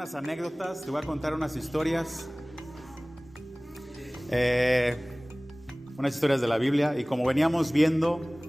unas anécdotas, te voy a contar unas historias. Eh, unas historias de la Biblia. Y como veníamos viendo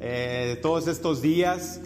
eh, todos estos días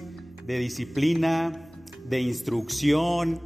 de disciplina, de instrucción,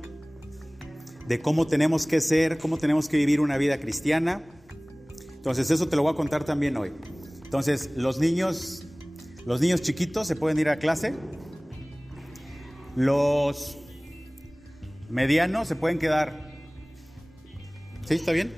de cómo tenemos que ser, cómo tenemos que vivir una vida cristiana. Entonces eso te lo voy a contar también hoy. Entonces los niños, los niños chiquitos se pueden ir a clase. Los medianos se pueden quedar. ¿Sí? ¿Está bien?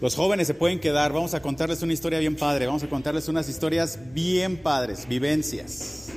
Los jóvenes se pueden quedar. Vamos a contarles una historia bien padre. Vamos a contarles unas historias bien padres, vivencias.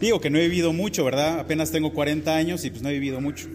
Digo que no he vivido mucho, ¿verdad? Apenas tengo 40 años y pues no he vivido mucho.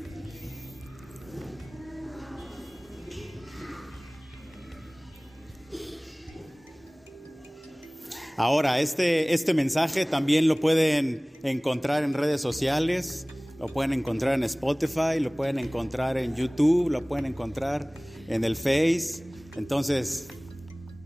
Ahora, este, este mensaje también lo pueden encontrar en redes sociales, lo pueden encontrar en Spotify, lo pueden encontrar en YouTube, lo pueden encontrar en el Face. Entonces,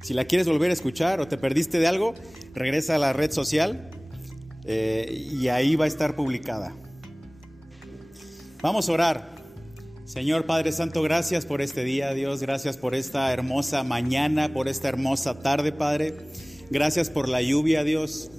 si la quieres volver a escuchar o te perdiste de algo, regresa a la red social eh, y ahí va a estar publicada. Vamos a orar. Señor Padre Santo, gracias por este día, Dios, gracias por esta hermosa mañana, por esta hermosa tarde, Padre. Gracias por la lluvia, Dios.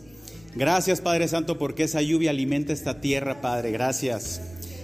Gracias, Padre Santo, porque esa lluvia alimenta esta tierra, Padre. Gracias.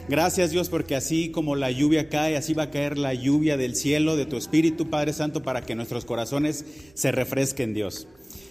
Gracias, Dios, porque así como la lluvia cae, así va a caer la lluvia del cielo, de tu Espíritu, Padre Santo, para que nuestros corazones se refresquen, Dios.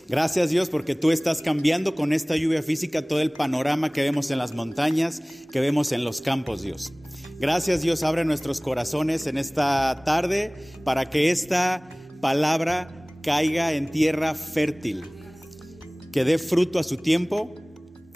Gracias Dios porque tú estás cambiando con esta lluvia física todo el panorama que vemos en las montañas, que vemos en los campos, Dios. Gracias Dios, abre nuestros corazones en esta tarde para que esta palabra caiga en tierra fértil, que dé fruto a su tiempo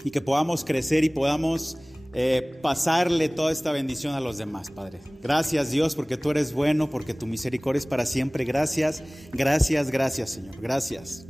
y que podamos crecer y podamos eh, pasarle toda esta bendición a los demás, Padre. Gracias Dios porque tú eres bueno, porque tu misericordia es para siempre. Gracias, gracias, gracias Señor. Gracias.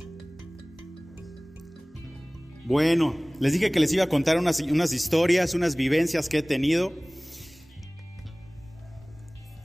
Bueno, les dije que les iba a contar unas, unas historias, unas vivencias que he tenido.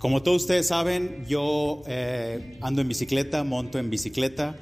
Como todos ustedes saben, yo eh, ando en bicicleta, monto en bicicleta,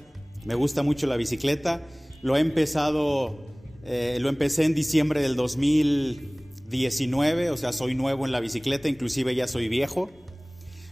me gusta mucho la bicicleta. Lo he empezado, eh, lo empecé en diciembre del 2019, o sea, soy nuevo en la bicicleta, inclusive ya soy viejo,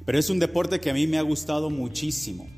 pero es un deporte que a mí me ha gustado muchísimo.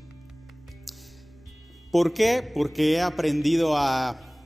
¿Por qué? Porque he aprendido a,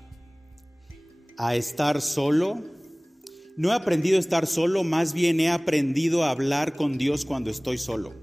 a estar solo, no he aprendido a estar solo, más bien he aprendido a hablar con Dios cuando estoy solo.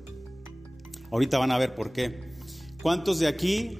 Ahorita van a ver por qué. ¿Cuántos de aquí,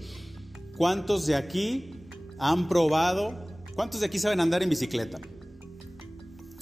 cuántos de aquí han probado, cuántos de aquí saben andar en bicicleta?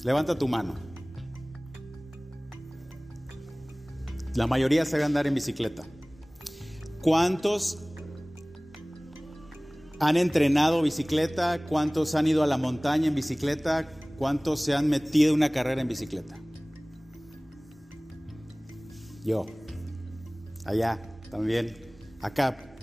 Levanta tu mano. La mayoría sabe andar en bicicleta. ¿Cuántos han entrenado bicicleta? ¿Cuántos han ido a la montaña en bicicleta? ¿Cuántos se han metido una carrera en bicicleta? Yo. Allá, también. Acá.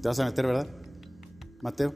Te vas a meter, ¿verdad? Mateo.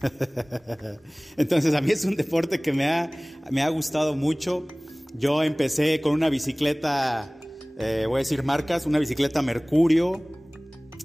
Entonces a mí es un deporte que me ha, me ha gustado mucho. Yo empecé con una bicicleta, eh, voy a decir marcas, una bicicleta Mercurio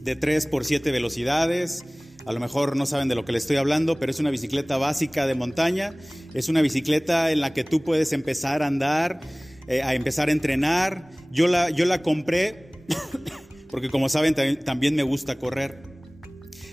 de 3 por 7 velocidades. A lo mejor no saben de lo que les estoy hablando, pero es una bicicleta básica de montaña. Es una bicicleta en la que tú puedes empezar a andar, eh, a empezar a entrenar. Yo la, yo la compré porque como saben también me gusta correr.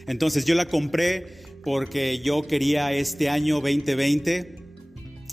Entonces yo la compré porque yo quería este año 2020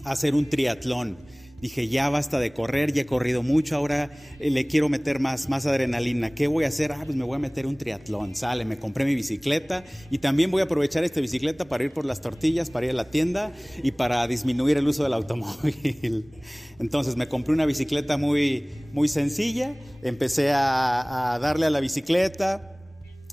hacer un triatlón. Dije, ya basta de correr, ya he corrido mucho, ahora eh, le quiero meter más, más adrenalina. ¿Qué voy a hacer? Ah, pues me voy a meter un triatlón. Sale, me compré mi bicicleta y también voy a aprovechar esta bicicleta para ir por las tortillas, para ir a la tienda y para disminuir el uso del automóvil. Entonces me compré una bicicleta muy, muy sencilla, empecé a, darle a la bicicleta.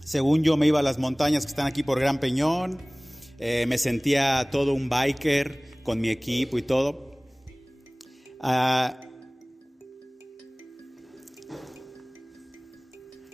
Según yo me iba a las montañas que están aquí por Gran Peñón, eh, me sentía todo un biker con mi equipo y todo. Ah,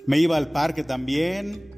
me iba al parque también.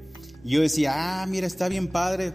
Y yo decía, ah, mira, está bien padre.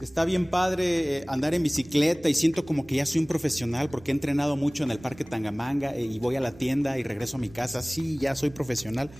Está bien padre eh, andar en bicicleta y siento como que ya soy un profesional porque he entrenado mucho en el parque Tangamanga eh, y voy a la tienda y regreso a mi casa. Sí, ya soy profesional.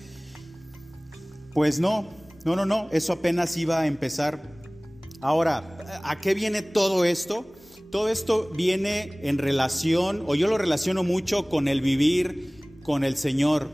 Pues no, no, no, no. Eso apenas iba a empezar Ahora, ¿a qué viene todo esto? Todo esto viene en relación, o yo lo relaciono mucho con el vivir con el Señor.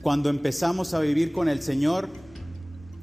Cuando empezamos a vivir con el Señor,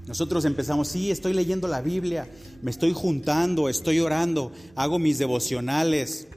nosotros empezamos, sí, estoy leyendo la Biblia, me estoy juntando, estoy orando, hago mis devocionales,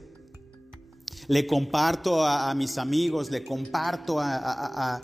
le comparto a, mis amigos, le comparto a,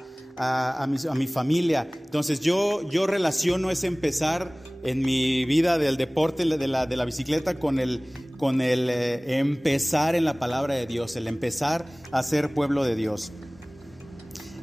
mi, familia. Entonces yo, yo relaciono ese empezar en mi vida del deporte, de la, de la bicicleta, con el, con el eh, empezar en la palabra de Dios, el empezar a ser pueblo de Dios.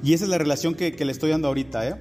Y esa es la relación que, que le estoy dando ahorita, ¿eh?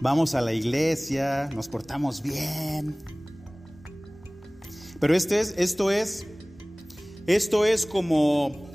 vamos a la iglesia, nos portamos bien. Pero este es, esto es, esto es como,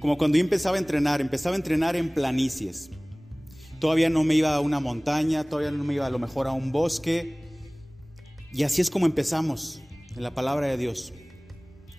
como cuando yo empezaba a entrenar, empezaba a entrenar en planicies. Todavía no me iba a una montaña, todavía no me iba a lo mejor a un bosque. Y así es como empezamos en la palabra de Dios.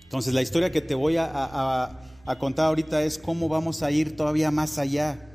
Entonces la historia que te voy a, a contar ahorita es cómo vamos a ir todavía más allá.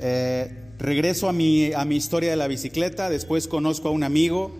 Eh, regreso a mi, a mi historia de la bicicleta, después conozco a un amigo,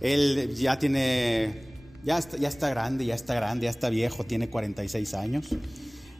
él ya tiene, ya está, ya está grande, ya está grande, ya está viejo, tiene 46 años.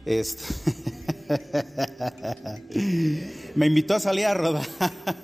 Este, me invitó a salir a rodar,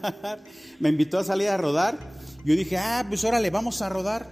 me invitó a salir a rodar, yo dije, ah, pues órale, vamos a rodar.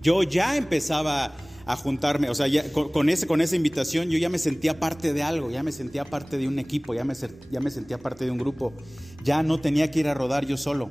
Yo ya empezaba a juntarme, o sea, con, ese, con esa invitación yo ya me sentía parte de algo, ya me sentía parte de un equipo, ya me, ya me sentía parte de un grupo, ya no tenía que ir a rodar yo solo.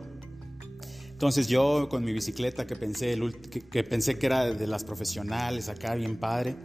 Entonces yo con mi bicicleta que pensé, que, pensé que era de las profesionales, acá bien padre,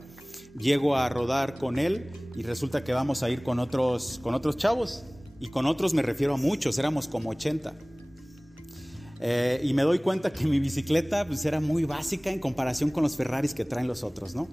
llego a rodar con él y resulta que vamos a ir con otros, con otros chavos. Y con otros me refiero a muchos, éramos como 80. Eh, y me doy cuenta que mi bicicleta pues, era muy básica en comparación con los Ferraris que traen los otros, ¿no?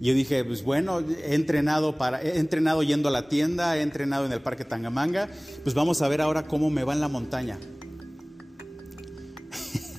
Y yo dije, pues bueno, he entrenado, para, he entrenado yendo a la tienda, he entrenado en el Parque Tangamanga, pues vamos a ver ahora cómo me va en la montaña.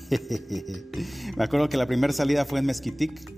me acuerdo que la primera salida fue en Mezquitic.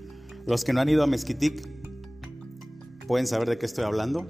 Los que no han ido a Mezquitic pueden saber de qué estoy hablando.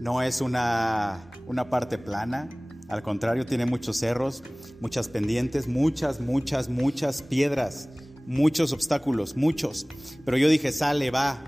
No es una, una parte plana, al contrario, tiene muchos cerros, muchas pendientes, muchas, muchas, muchas piedras, muchos obstáculos, muchos. Pero yo dije, sale, va,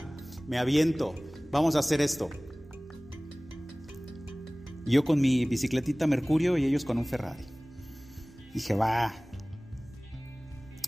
me aviento, vamos a hacer esto. yo con mi bicicletita Mercurio y ellos con un Ferrari. Dije, va.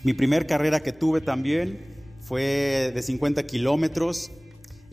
Mi primer carrera que tuve también fue de 50 kilómetros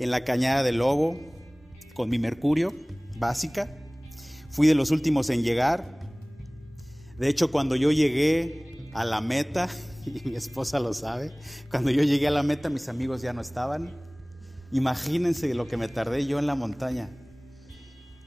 en la Cañada del Lobo con mi Mercurio básica. Fui de los últimos en llegar. De hecho, cuando yo llegué a la meta, y mi esposa lo sabe, cuando yo llegué a la meta mis amigos ya no estaban. Imagínense lo que me tardé yo en la montaña.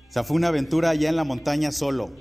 O sea, fue una aventura allá en la montaña solo.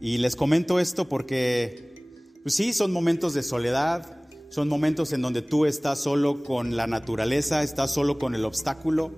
Y les comento esto porque, pues sí, son momentos de soledad, son momentos en donde tú estás solo con la naturaleza, estás solo con el obstáculo.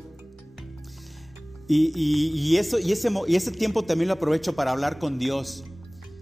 Y, eso, y, ese, y ese tiempo también lo aprovecho para hablar con Dios.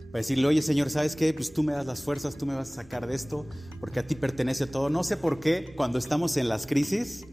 Para decirle, oye Señor, ¿sabes qué? Pues tú me das las fuerzas, tú me vas a sacar de esto, porque a ti pertenece todo. No sé por qué cuando estamos en las crisis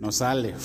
nos sale,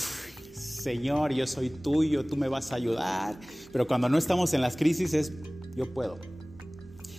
Señor, yo soy tuyo, tú me vas a ayudar. Pero cuando no estamos en las crisis es, yo puedo.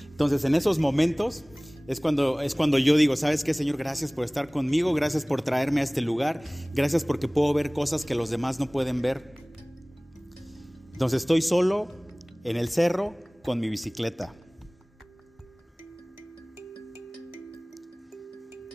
Entonces en esos momentos es cuando, es cuando yo digo, ¿sabes qué, Señor? Gracias por estar conmigo, gracias por traerme a este lugar, gracias porque puedo ver cosas que los demás no pueden ver. Entonces estoy solo en el cerro con mi bicicleta.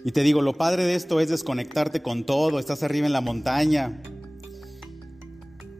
Y te digo, lo padre de esto es desconectarte con todo, estás arriba en la montaña.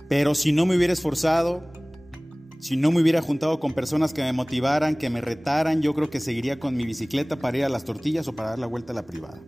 Pero si no me hubiera esforzado, si no me hubiera juntado con personas que me motivaran, que me retaran, yo creo que seguiría con mi bicicleta para ir a las tortillas o para dar la vuelta a la privada.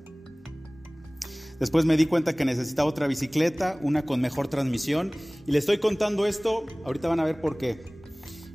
Después me di cuenta que necesitaba otra bicicleta, una con mejor transmisión. Y le estoy contando esto, ahorita van a ver por qué.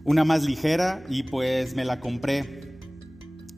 Una más ligera y pues me la compré.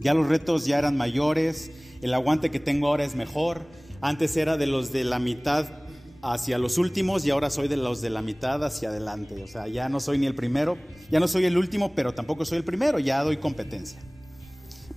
Ya los retos ya eran mayores, el aguante que tengo ahora es mejor. Antes era de los de la mitad hacia los últimos y ahora soy de los de la mitad hacia adelante. O sea, ya no soy ni el primero, ya no soy el último, pero tampoco soy el primero, ya doy competencia.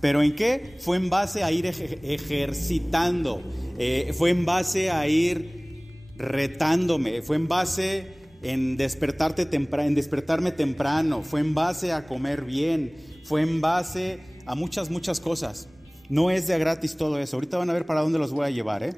¿Pero en qué? Fue en base a ir ejercitando, eh, fue en base a ir retándome, fue en base en, despertarte en despertarme temprano, fue en base a comer bien, fue en base a muchas, muchas cosas. No es de gratis todo eso. Ahorita van a ver para dónde los voy a llevar, ¿eh?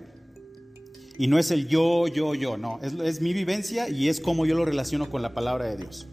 Y no es el yo, yo, yo, no. Es, es mi vivencia y es como yo lo relaciono con la palabra de Dios.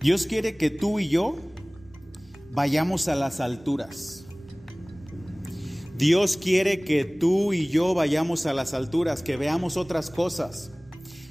Dios quiere que tú y yo vayamos a las alturas. Dios quiere que tú y yo vayamos a las alturas, que veamos otras cosas.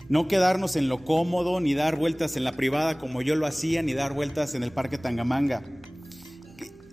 No quedarnos en lo cómodo, ni dar vueltas en la privada como yo lo hacía, ni dar vueltas en el parque Tangamanga.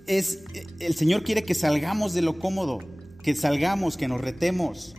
Es, el Señor quiere que salgamos de lo cómodo, que salgamos, que nos retemos.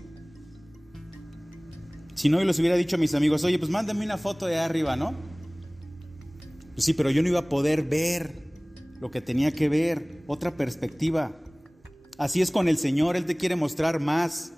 Si no, yo les hubiera dicho a mis amigos, oye, pues mándame una foto de arriba, ¿no? Pues sí, pero yo no iba a poder ver lo que tenía que ver, otra perspectiva. Así es con el Señor, Él te quiere mostrar más.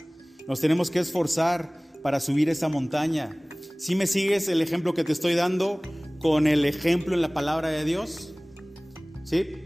Nos tenemos que esforzar para subir esa montaña. Si me sigues el ejemplo que te estoy dando con el ejemplo en la palabra de Dios, ¿sí?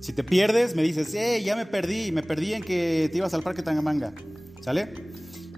Si te pierdes, me dices, eh, ya me perdí, me perdí en que te ibas al parque Tangamanga, ¿sale?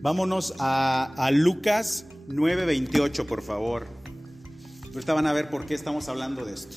Vámonos a, a Lucas 9:28, por favor. Ahorita van a ver por qué estamos hablando de esto.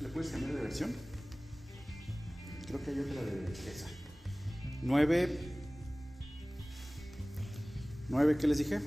¿Le puedes cambiar de versión? Creo que hay otra de esa. 9. 9, ¿qué les dije?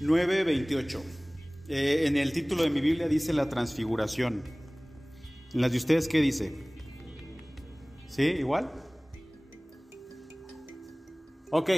9.28. Eh, en el título de mi Biblia dice la transfiguración. ¿En las de ustedes qué dice? ¿Sí? ¿Igual? Ok,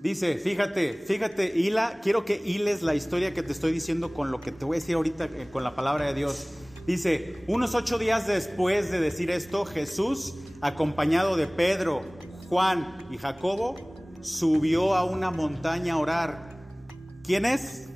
dice, fíjate, fíjate, hila, quiero que hiles la historia que te estoy diciendo con lo que te voy a decir ahorita eh, con la palabra de Dios. Dice, unos ocho días después de decir esto, Jesús, acompañado de Pedro, Juan y Jacobo, subió a una montaña a orar. ¿Quién es?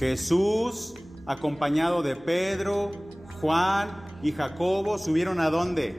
Jesús, acompañado de Pedro, Juan y Jacobo, subieron a dónde?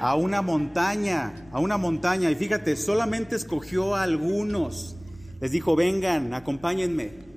A una montaña, a una montaña. Y fíjate, solamente escogió a algunos. Les dijo, vengan, acompáñenme.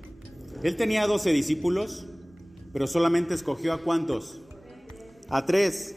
Él tenía doce discípulos, pero solamente escogió a cuántos? A tres.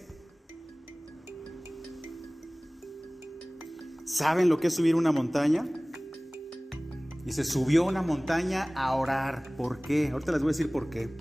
¿Saben lo que es subir una montaña? Y se subió una montaña a orar. ¿Por qué? Ahorita les voy a decir por qué.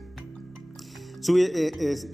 Eh,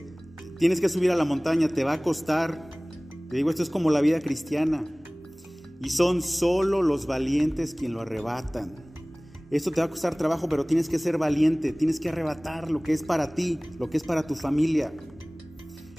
tienes que subir a la montaña, te va a costar. Te digo, esto es como la vida cristiana. Y son solo los valientes quien lo arrebatan. Esto te va a costar trabajo, pero tienes que ser valiente, tienes que arrebatar lo que es para ti, lo que es para tu familia.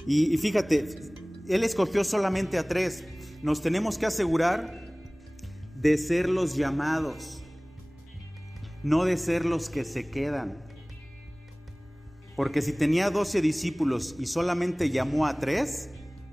Y, fíjate, Él escogió solamente a tres. Nos tenemos que asegurar de ser los llamados, no de ser los que se quedan. Porque si tenía 12 discípulos y solamente llamó a tres,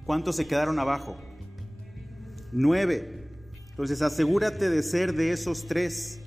¿cuántos se quedaron abajo? Nueve. Entonces asegúrate de ser de esos tres.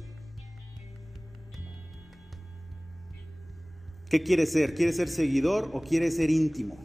¿Qué quiere ser? ¿Quiere ser seguidor o quiere ser íntimo?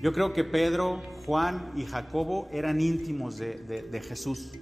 Yo creo que Pedro, Juan y Jacobo eran íntimos de, Jesús.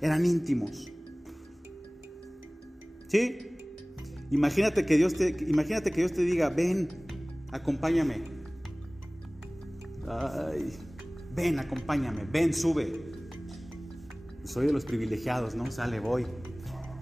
Eran íntimos. ¿Sí? Imagínate que, Dios te, imagínate que Dios te diga, ven, acompáñame. ven, acompáñame, ven, sube. Soy de los privilegiados, ¿no? Sale, voy.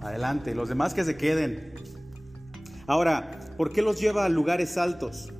Adelante, los demás que se queden. Ahora, ¿por qué los lleva a lugares altos?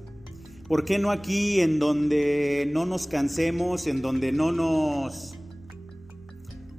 ¿Por qué no aquí en donde no nos cansemos, en donde no nos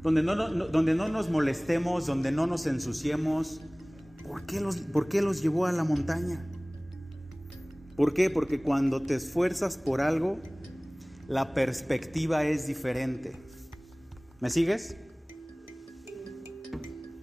donde no, donde no nos molestemos, donde no nos ensuciemos? ¿Por qué, los, ¿Por qué los llevó a la montaña? ¿Por qué? Porque cuando te esfuerzas por algo, la perspectiva es diferente. ¿Me sigues?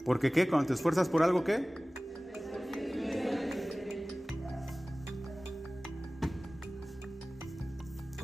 Porque qué? Cuando te esfuerzas por algo, ¿qué?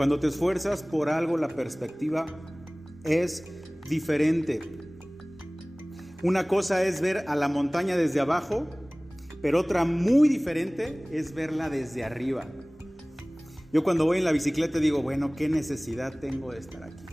Cuando te esfuerzas por algo, la perspectiva es diferente. Una cosa es ver a la montaña desde abajo, pero otra muy diferente es verla desde arriba. Yo cuando voy en la bicicleta digo, bueno, ¿qué necesidad tengo de estar aquí?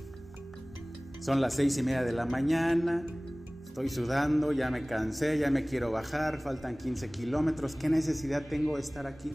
Son las seis y media de la mañana, Estoy sudando, ya me cansé, ya me quiero bajar, faltan 15 kilómetros. ¿Qué necesidad tengo de estar aquí?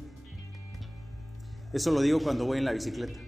Eso lo digo cuando voy en la bicicleta.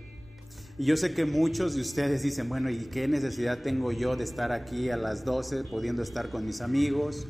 Y yo sé que muchos de ustedes dicen, bueno, ¿y qué necesidad tengo yo de estar aquí a las 12 pudiendo estar con mis amigos?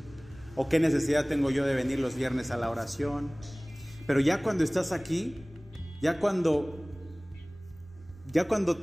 ¿O qué necesidad tengo yo de venir los viernes a la oración? Pero ya cuando estás aquí, ya cuando ya cuando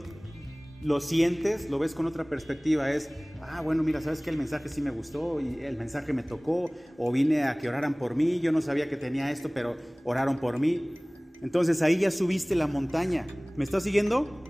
lo sientes, lo ves con otra perspectiva, es, ah, bueno, mira, sabes que el mensaje sí me gustó y el mensaje me tocó, o vine a que oraran por mí, yo no sabía que tenía esto, pero oraron por mí. Entonces ahí ya subiste la montaña. ¿Me estás siguiendo?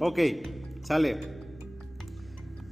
Ok, sale.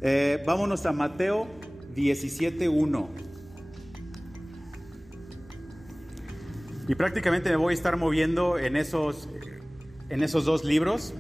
Eh, vámonos a Mateo 17.1. Y prácticamente me voy a estar moviendo en esos, en esos dos libros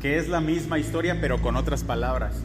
que es la misma historia pero con otras palabras.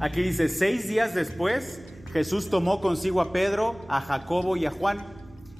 Aquí dice, seis días después, Jesús tomó consigo a Pedro, a Jacobo y a Juan,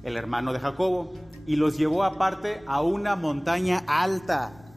el hermano de Jacobo, y los llevó aparte a una montaña alta.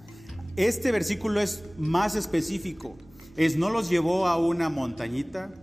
Este versículo es más específico. Es no los llevó a una montañita,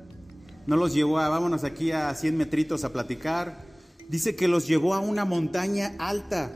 no los llevó a, vámonos aquí a 100 metritos a platicar. Dice que los llevó a una montaña alta.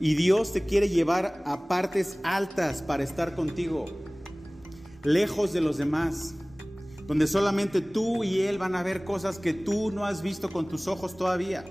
Y Dios te quiere llevar a partes altas para estar contigo, lejos de los demás, donde solamente tú y Él van a ver cosas que tú no has visto con tus ojos todavía.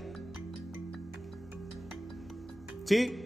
¿Sí?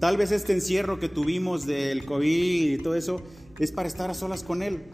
Tal vez este encierro que tuvimos del COVID y todo eso es para estar a solas con Él.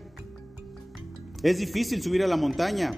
Es difícil subir a la montaña,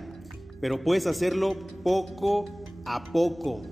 pero puedes hacerlo poco a poco,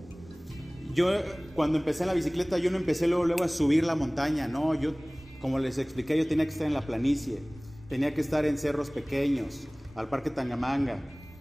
yo cuando empecé la bicicleta, yo no empecé luego, luego a subir la montaña, no, yo, como les expliqué, yo tenía que estar en la planicie, tenía que estar en cerros pequeños, al Parque Tangamanga,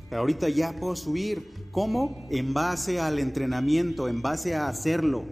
pero ahorita ya puedo subir. ¿Cómo? En base al entrenamiento, en base a hacerlo.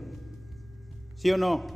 ¿Sí o no?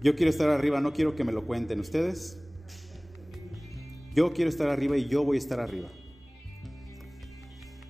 Yo quiero estar arriba, no quiero que me lo cuenten ustedes. Yo quiero estar arriba y yo voy a estar arriba.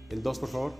El 2, por favor.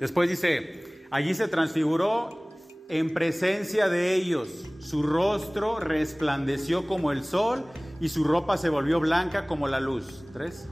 Después dice, allí se transfiguró en presencia de ellos. Su rostro resplandeció como el sol y su ropa se volvió blanca como la luz. Tres.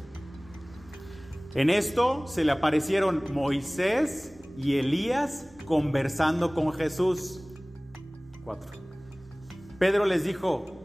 En esto se le aparecieron Moisés y Elías conversando con Jesús. Cuatro. Pedro les dijo,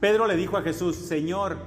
Pedro le dijo a Jesús, Señor,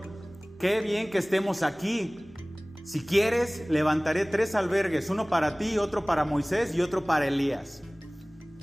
qué bien que estemos aquí. Si quieres, levantaré tres albergues, uno para ti, otro para Moisés y otro para Elías.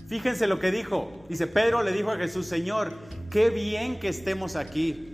Fíjense lo que dijo. Dice, Pedro le dijo a Jesús, Señor, qué bien que estemos aquí.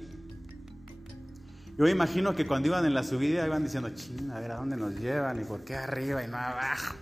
Yo imagino que cuando iban en la subida iban diciendo, ching, a ver a dónde nos llevan y por qué arriba y no abajo.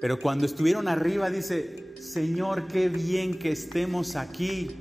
Pero cuando estuvieron arriba dice, Señor, qué bien que estemos aquí.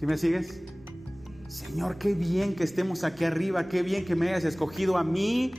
¿Sí me sigues? Señor, qué bien que estemos aquí arriba, qué bien que me hayas escogido a mí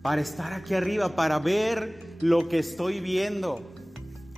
para estar aquí arriba, para ver lo que estoy viendo.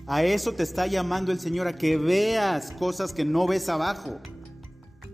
A eso te está llamando el Señor, a que veas cosas que no ves abajo.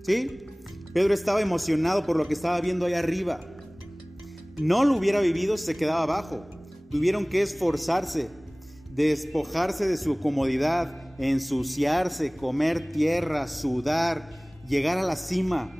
¿Sí? Pedro estaba emocionado por lo que estaba viendo ahí arriba. No lo hubiera vivido si se quedaba abajo. Tuvieron que esforzarse, despojarse de su comodidad, ensuciarse, comer tierra, sudar, llegar a la cima.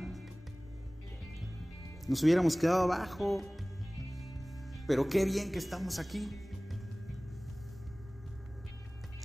Nos hubiéramos quedado abajo, pero qué bien que estamos aquí.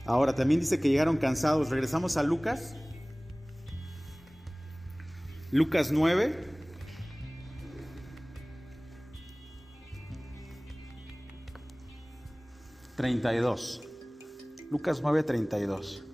Ahora también dice que llegaron cansados. Regresamos a Lucas. Lucas 9. Treinta y dos. Lucas 9, 32.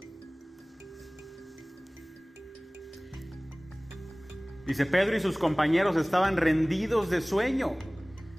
Dice, Pedro y sus compañeros estaban rendidos de sueño,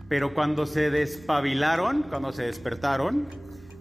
pero cuando se despabilaron, cuando se despertaron,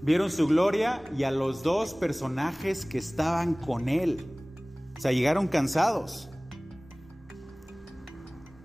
vieron su gloria y a los dos personajes que estaban con él. O sea, llegaron cansados.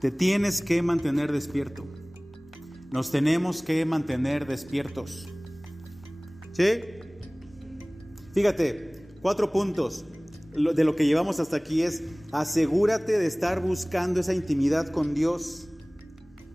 Te tienes que mantener despierto. Nos tenemos que mantener despiertos. ¿Sí? Fíjate, cuatro puntos de lo que llevamos hasta aquí es asegúrate de estar buscando esa intimidad con Dios.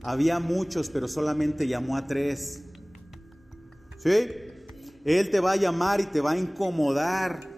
Había muchos, pero solamente llamó a tres. ¿Sí? Él te va a llamar y te va a incomodar.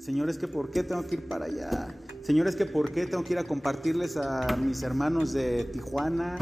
Señor, es que ¿por qué tengo que ir para allá? Señor, es que ¿por qué tengo que ir a compartirles a mis hermanos de Tijuana?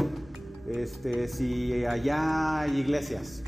Este, si allá hay iglesias.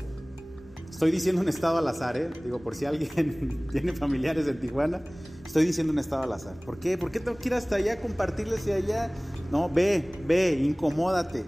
Estoy diciendo un estado al azar, ¿eh? Digo, por si alguien tiene familiares en Tijuana, estoy diciendo un estado al azar. ¿Por qué? ¿Por qué tengo que ir hasta allá a compartirles y allá? No, ve, ve, incomódate.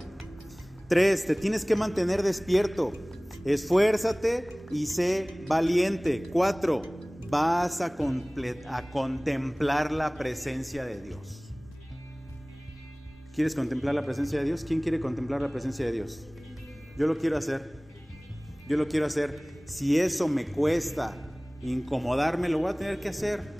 Tres, te tienes que mantener despierto. Esfuérzate y sé valiente. Cuatro, vas a, a contemplar la presencia de Dios. ¿Quieres contemplar la presencia de Dios? ¿Quién quiere contemplar la presencia de Dios? Yo lo quiero hacer. Yo lo quiero hacer. Si eso me cuesta incomodarme, lo voy a tener que hacer.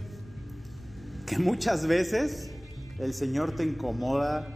Que muchas veces el Señor te incomoda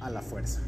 a la fuerza.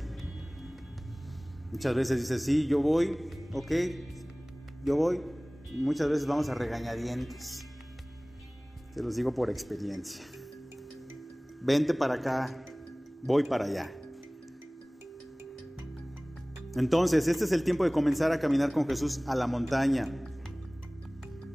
Muchas veces dices, sí, yo voy, ok, yo voy. Muchas veces vamos a regañadientes. Te los digo por experiencia. Vente para acá, voy para allá. Entonces, este es el tiempo de comenzar a caminar con Jesús a la montaña.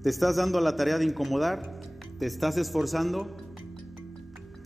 ¿Te estás dando a la tarea de incomodar? ¿Te estás esforzando?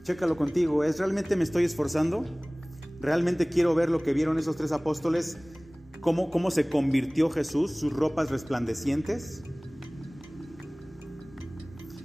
Chécalo contigo, ¿es realmente me estoy esforzando? ¿Realmente quiero ver lo que vieron esos tres apóstoles? ¿Cómo, cómo se convirtió Jesús? ¿Sus ropas resplandecientes?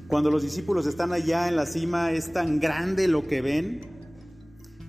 Cuando los discípulos están allá en la cima, es tan grande lo que ven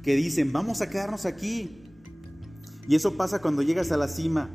que dicen, vamos a quedarnos aquí, y eso pasa cuando llegas a la cima.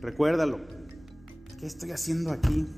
Recuérdalo. ¿Qué estoy haciendo aquí?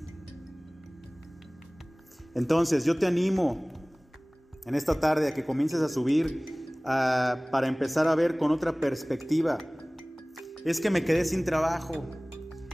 Entonces, yo te animo en esta tarde a que comiences a subir para empezar a ver con otra perspectiva. Es que me quedé sin trabajo.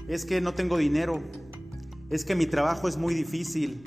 Es que no tengo dinero. Es que mi trabajo es muy difícil.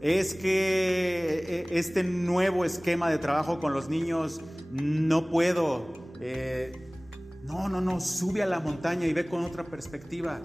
Es que e, este nuevo esquema de trabajo con los niños no puedo. Eh, no, no, no, sube a la montaña y ve con otra perspectiva.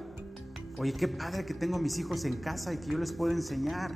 Oye, qué padre que tengo mis hijos en casa y que yo les puedo enseñar.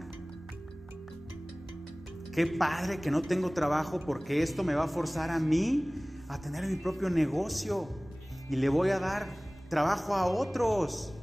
Qué padre que no tengo trabajo porque esto me va a forzar a mí a tener mi propio negocio y le voy a dar trabajo a otros.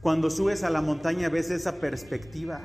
Cuando subes a la montaña ves esa perspectiva.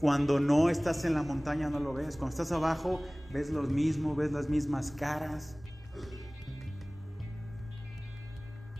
Cuando no estás en la montaña no lo ves. Cuando estás abajo ves lo mismo, ves las mismas caras.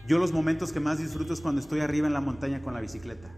Yo los momentos que más disfruto es cuando estoy arriba en la montaña con la bicicleta.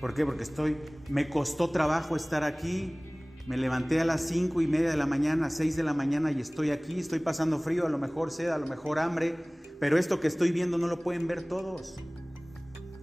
¿Por qué? Porque estoy, me costó trabajo estar aquí. Me levanté a las cinco y media de la mañana, seis de la mañana y estoy aquí. Estoy pasando frío, a lo mejor sed, a lo mejor hambre. Pero esto que estoy viendo no lo pueden ver todos.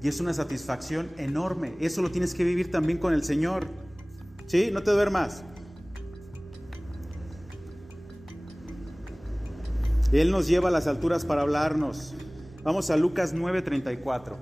Y es una satisfacción enorme. Eso lo tienes que vivir también con el Señor. ¿Sí? No te duermas. Él nos lleva a las alturas para hablarnos. Vamos a Lucas 9:34.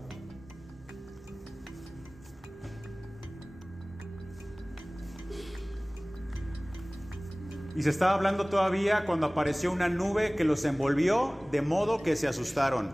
Y se estaba hablando todavía cuando apareció una nube que los envolvió de modo que se asustaron.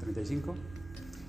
35.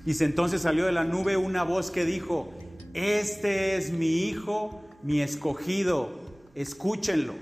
Y entonces salió de la nube una voz que dijo, este es mi hijo, mi escogido, escúchenlo.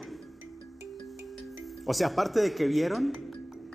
O sea, aparte de que vieron,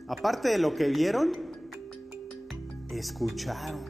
aparte de lo que vieron, escucharon.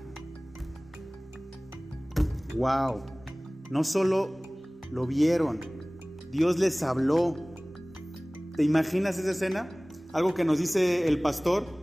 Wow. No solo lo vieron, Dios les habló. ¿Te imaginas esa escena? Algo que nos dice el pastor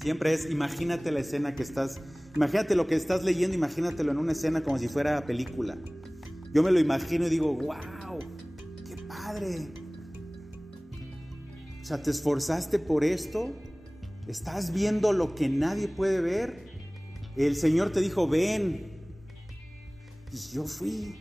siempre es, imagínate la escena que estás, imagínate lo que estás leyendo, imagínatelo en una escena como si fuera película. Yo me lo imagino y digo, wow, qué padre. O sea, te esforzaste por esto, estás viendo lo que nadie puede ver. El Señor te dijo, ven. Y yo fui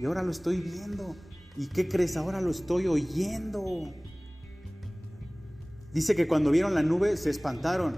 y ahora lo estoy viendo. ¿Y qué crees? Ahora lo estoy oyendo. Dice que cuando vieron la nube se espantaron.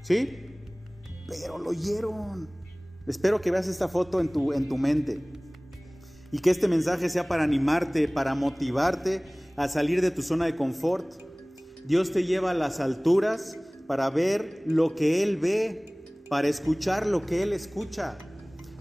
¿Sí? Pero lo oyeron. Espero que veas esta foto en tu, en tu mente. Y que este mensaje sea para animarte, para motivarte a salir de tu zona de confort. Dios te lleva a las alturas para ver lo que Él ve, para escuchar lo que Él escucha.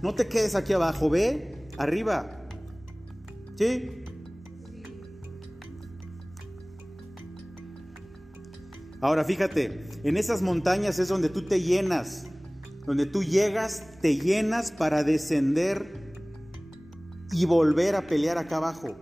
No te quedes aquí abajo, ve arriba. ¿Sí? Ahora fíjate, en esas montañas es donde tú te llenas, donde tú llegas, te llenas para descender y volver a pelear acá abajo.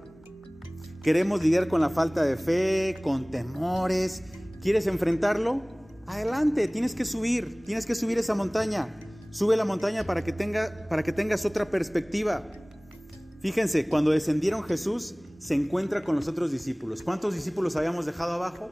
Queremos lidiar con la falta de fe, con temores. ¿Quieres enfrentarlo? Adelante, tienes que subir, tienes que subir esa montaña. Sube la montaña para que, tenga, para que tengas otra perspectiva. Fíjense, cuando descendieron Jesús, se encuentra con los otros discípulos. ¿Cuántos discípulos habíamos dejado abajo?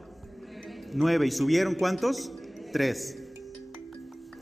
Nueve. ¿Y subieron cuántos? Tres.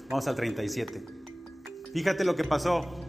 Vamos al 37. Fíjate lo que pasó.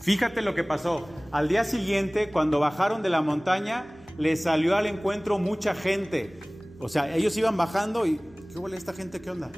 Fíjate lo que pasó. Al día siguiente, cuando bajaron de la montaña, les salió al encuentro mucha gente. O sea, ellos iban bajando y, ¿qué huele esta gente? ¿Qué onda?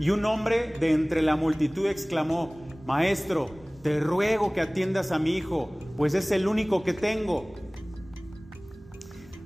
Y un hombre de entre la multitud exclamó, Maestro, te ruego que atiendas a mi hijo, pues es el único que tengo.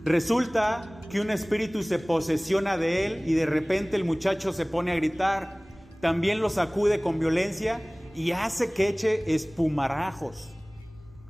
Resulta que un espíritu se posesiona de él y de repente el muchacho se pone a gritar. También lo sacude con violencia y hace que eche espumarajos.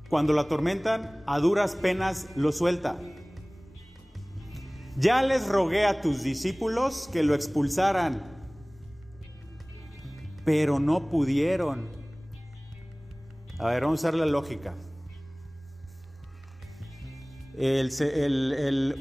Cuando lo atormentan, a duras penas lo suelta. Ya les rogué a tus discípulos que lo expulsaran, pero no pudieron. A ver, vamos a usar la lógica.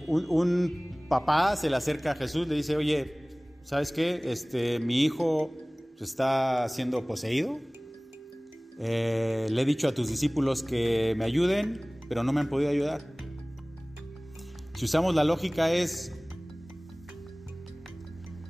un, papá se le acerca a Jesús, le dice, oye, ¿sabes qué? Este, mi hijo está siendo poseído. Eh, le he dicho a tus discípulos que me ayuden, pero no me han podido ayudar. Si usamos la lógica es,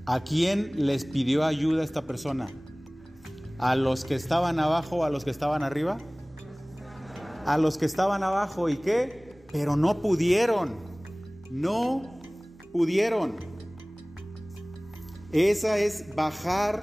¿a quién les pidió ayuda esta persona? ¿A los que estaban abajo a los que estaban arriba? A los que estaban abajo y qué? Pero no pudieron. No pudieron. Esa es bajar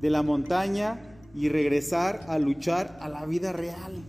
de la montaña y regresar a luchar a la vida real.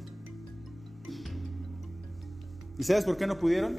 ¿Y sabes por qué no pudieron?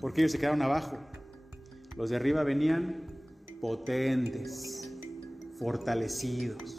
Porque ellos se quedaron abajo. Los de arriba venían potentes, fortalecidos.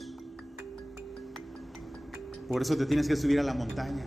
Por eso te tienes que subir a la montaña,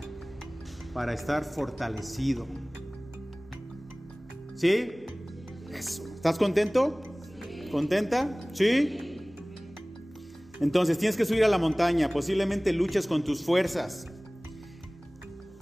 para estar fortalecido. ¿Sí? Eso. ¿Estás contento? ¿Contenta? ¿Sí? Entonces tienes que subir a la montaña, posiblemente luches con tus fuerzas.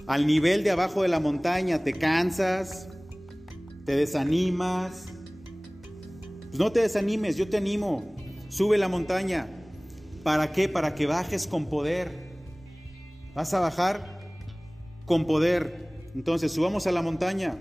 Al nivel de abajo de la montaña te cansas, te desanimas. Pues no te desanimes, yo te animo. Sube la montaña. ¿Para qué? Para que bajes con poder. Vas a bajar con poder. Entonces, subamos a la montaña.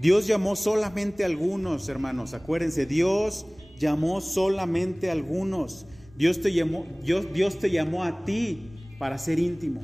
Dios llamó solamente a algunos, hermanos. Acuérdense, Dios llamó solamente a algunos. Dios te llamó, Dios, Dios te llamó a ti para ser íntimo.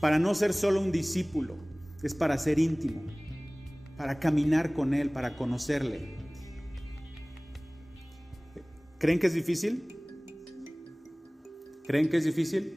Para no ser solo un discípulo, es para ser íntimo para caminar con Él, para conocerle. ¿Creen que es difícil? ¿Creen que es difícil?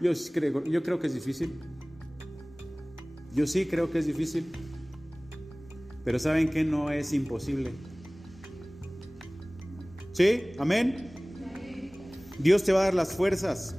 Yo creo, yo creo que es difícil. Yo sí creo que es difícil. Pero ¿saben que no es imposible? ¿Sí? ¿Amén? Dios te va a dar las fuerzas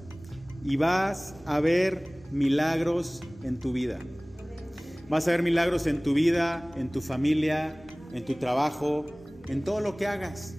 y vas a ver milagros en tu vida. Vas a ver milagros en tu vida, en tu familia, en tu trabajo, en todo lo que hagas.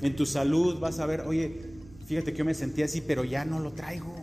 En tu salud vas a ver, oye, fíjate que yo me sentía así, pero ya no lo traigo.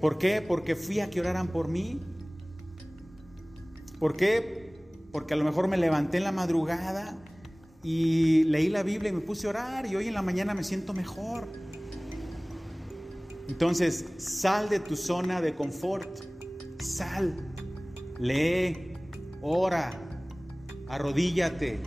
¿Por qué? Porque fui a que oraran por mí. ¿Por qué? Porque a lo mejor me levanté en la madrugada y leí la Biblia y me puse a orar y hoy en la mañana me siento mejor. Entonces, sal de tu zona de confort. Sal, lee, ora, arrodíllate.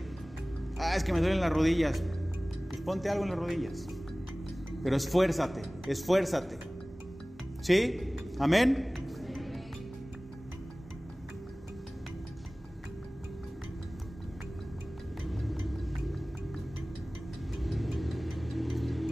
Ah, es que me duelen las rodillas. Ponte algo en las rodillas. Pero esfuérzate, esfuérzate. ¿Sí? Amén.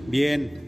Bien.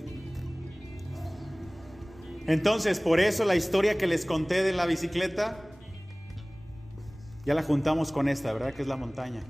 Entonces, por eso la historia que les conté de la bicicleta, ya la juntamos con esta, ¿verdad? Que es la montaña.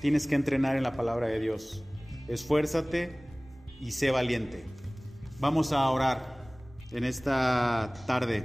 Tienes que entrenar en la palabra de Dios. Esfuérzate y sé valiente. Vamos a orar en esta tarde.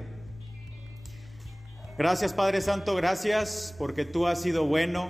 Gracias Padre Santo, gracias porque tú has sido bueno.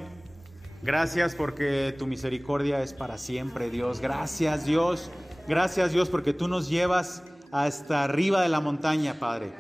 Gracias porque tu misericordia es para siempre, Dios. Gracias, Dios. Gracias, Dios, porque tú nos llevas hasta arriba de la montaña, Padre.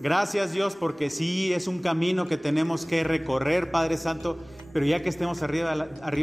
Gracias, Dios, porque sí es un camino que tenemos que recorrer, Padre Santo, pero ya que estemos arriba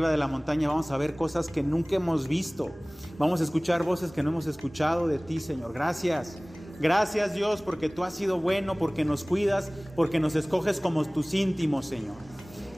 de, la, montaña vamos a ver cosas que nunca hemos visto. Vamos a escuchar voces que no hemos escuchado de ti, Señor. Gracias. Gracias Dios porque tú has sido bueno, porque nos cuidas, porque nos escoges como tus íntimos, Señor.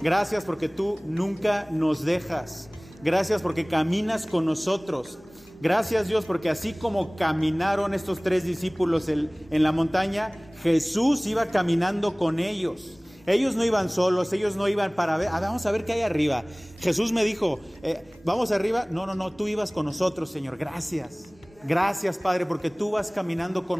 Gracias porque tú nunca nos dejas. Gracias porque caminas con nosotros. Gracias Dios porque así como caminaron estos tres discípulos en, la montaña, Jesús iba caminando con ellos. Ellos no iban solos, ellos no iban para ver, ah, vamos a ver qué hay arriba. Jesús me dijo, eh, vamos arriba. No, no, no, tú ibas con nosotros, Señor. Gracias. Gracias, Padre, porque tú vas caminando con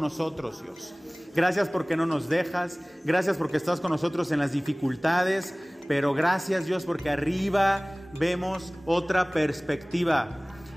nosotros, Dios. Gracias porque no nos dejas. Gracias porque estás con nosotros en las dificultades. Pero gracias, Dios, porque arriba vemos otra perspectiva.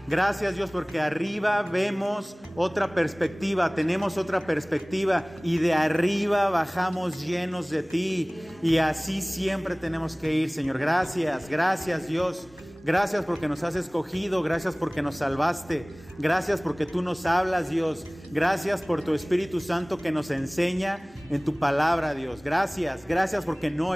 Gracias Dios porque arriba vemos otra perspectiva, tenemos otra perspectiva y de arriba bajamos llenos de ti y así siempre tenemos que ir, Señor. Gracias, gracias Dios. Gracias porque nos has escogido, gracias porque nos salvaste, gracias porque tú nos hablas, Dios. Gracias por tu Espíritu Santo que nos enseña en tu palabra, Dios. Gracias, gracias porque no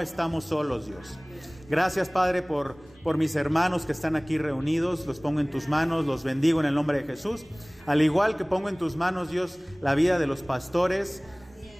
estamos solos, Dios. Gracias, Padre, por, por mis hermanos que están aquí reunidos. Los pongo en tus manos, los bendigo en el nombre de Jesús. Al igual que pongo en tus manos, Dios, la vida de los pastores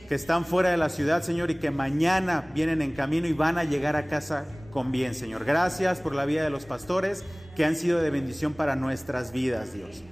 que están fuera de la ciudad, Señor, y que mañana vienen en camino y van a llegar a casa con bien, Señor. Gracias por la vida de los pastores que han sido de bendición para nuestras vidas, Dios.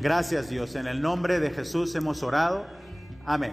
Gracias, Dios. En el nombre de Jesús hemos orado. Amén.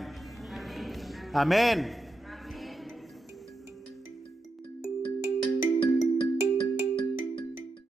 Amén.